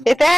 எத்தே?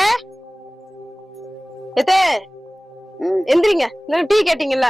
எத்தே? எந்திரிங்க. டீ கேட்டீங்கல்ல?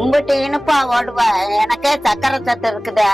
உங்ககிட்ட இனிப்பா ஓடுவா எனக்கே சக்கரை சத்து இருக்குதே.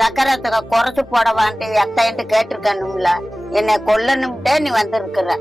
சக்கரத்துக்கு குறைச்சு போடவான்ட்டு எத்தைன்ட்டு கேட்டிருக்கணும்ல. என்னை கொல்லணும்ட்டே நீ வந்திருக்கிற.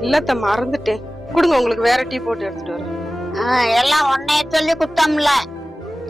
இல்லத்த மறந்துட்டேன். கொடுங்க உங்களுக்கு வேற டீ போட்டு எடுத்துட்டு வரேன். எல்லாம் உன்னைய சொல்லி குத்தம்ல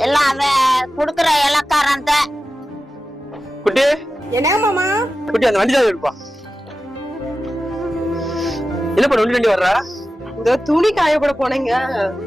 எல்லாம் அவன் குடுக்கற இலக்காரன் குட்டி என்ன மாமா? குட்டி அந்த வண்டி தான் எடுப்பா. என்ன பண்ண வண்டி வண்டி வர்றா? இந்த துணி காய போட போனீங்க.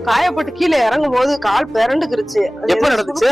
காய போட்டு கீழே இறங்கும் போது கால் பிறண்டுக்குருச்சு எப்ப நடந்துச்சு?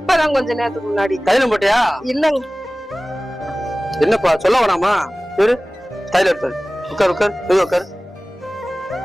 இப்பதான் கொஞ்ச நேரத்துக்கு முன்னாடி. தைலம் போட்டியா? இல்லங்க. என்னப்பா சொல்ல வேணாமா? இரு தைலம் எடுத்தது உட்கார் உட்கார். இது உட்கார்.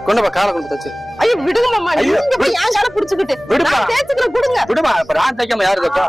கொண்டப்பா காலை கொண்டு தச்சு. ஐயோ விடுங்க மாமா. நீங்க போய் என் கால புடிச்சுக்கிட்டு. விடுப்பா. நான் தேய்ச்சுக்கிறேன் கொடுங்க விடுமா இப்ப நான் தைக்காம யாரு தைக்கா.